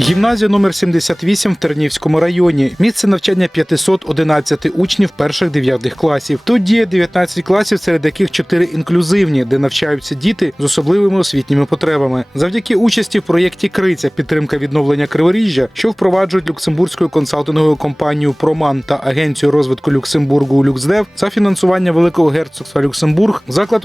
Гімназія номер 78 в Тернівському районі. Місце навчання 511 учнів перших 9 класів. Тут діє 19 класів, серед яких 4 інклюзивні, де навчаються діти з особливими освітніми потребами. Завдяки участі в проєкті Криця підтримка відновлення Криворіжжя, що впроваджують люксембурзькою консалтинговою компанією Проман та агенцію розвитку Люксембургу Люксдев за фінансування Великого герцогства Люксембург. Заклад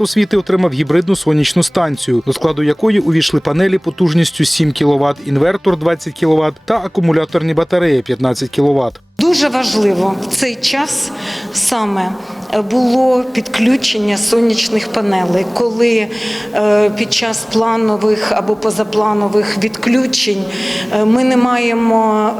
освіти отримав гібридну сонячну станцію, до складу якої увійшли панелі потужністю 7 кВт, інвертор 20 кВт та акумуляторні батареї 15 кВт. Дуже важливо в цей час саме було підключення сонячних панелей, коли е, під час планових або позапланових відключень е, ми не маємо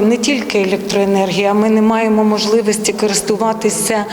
е, не тільки електроенергії, а ми не маємо можливості користуватися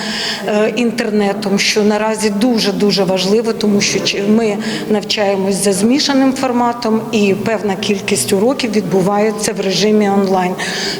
інтернетом, що наразі дуже дуже важливо, тому що ми навчаємось за змішаним форматом, і певна кількість уроків відбувається в режимі онлайн.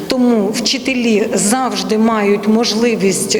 Тому вчителі завжди мають можливість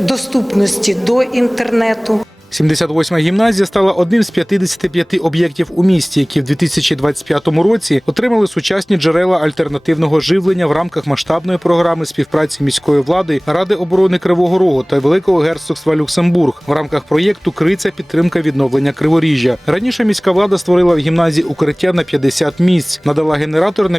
доступності до інтернету. 78-ма гімназія стала одним з 55 об'єктів у місті, які в 2025 році отримали сучасні джерела альтернативного живлення в рамках масштабної програми співпраці міської влади, Ради оборони Кривого Рогу та Великого герцогства Люксембург в рамках проєкту Криця підтримка відновлення Криворіжжя. Раніше міська влада створила в гімназії укриття на 50 місць, надала генератор на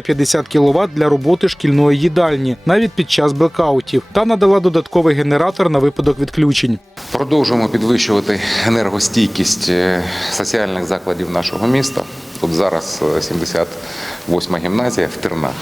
50 кВт для роботи шкільної їдальні, навіть під час блекаутів, та надала додатковий генератор на випадок відключень. Продовжуємо підвищувати енергостійкість е, соціальних закладів нашого міста. От зараз е, 78 гімназія в Тернах.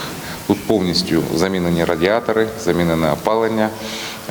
Тут повністю замінені радіатори, замінене опалення,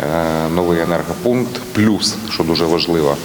е, новий енергопункт, плюс, що дуже важливо,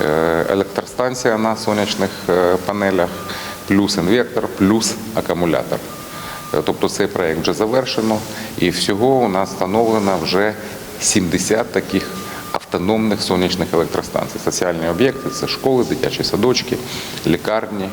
е, електростанція на сонячних е, панелях, плюс інвертор, плюс акумулятор. Е, Тобто цей проект вже завершено, і всього у нас встановлено вже 70 таких автономних сонячних електростанцій. Соціальні об'єкти це школи, дитячі садочки, лікарні,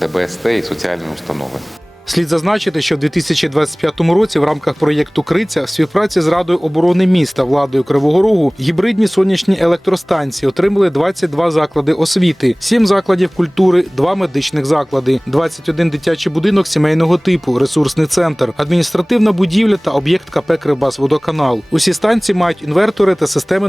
ДБСТ і соціальні установи. Слід зазначити, що в 2025 році в рамках проєкту Криця в співпраці з Радою оборони міста владою Кривого Рогу гібридні сонячні електростанції отримали 22 заклади освіти, 7 закладів культури, 2 медичних заклади, 21 дитячий будинок сімейного типу, ресурсний центр, адміністративна будівля та об'єкт КП Кривбасводоканал. Усі станції мають інвертори та системи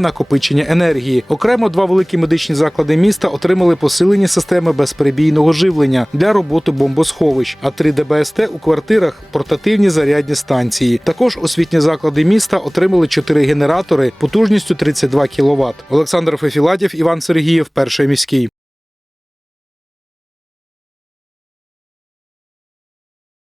накопичення енергії. Окремо два великі медичні заклади міста отримали посилені системи безперебійного живлення для роботи бомбосховищ, а 3 ДБСТ у квартирах портативні зарядні станції. Також освітні заклади міста отримали 4 генератори потужністю 32 кВт. Олександр Фефіладів, Іван Сергієв, перший міський.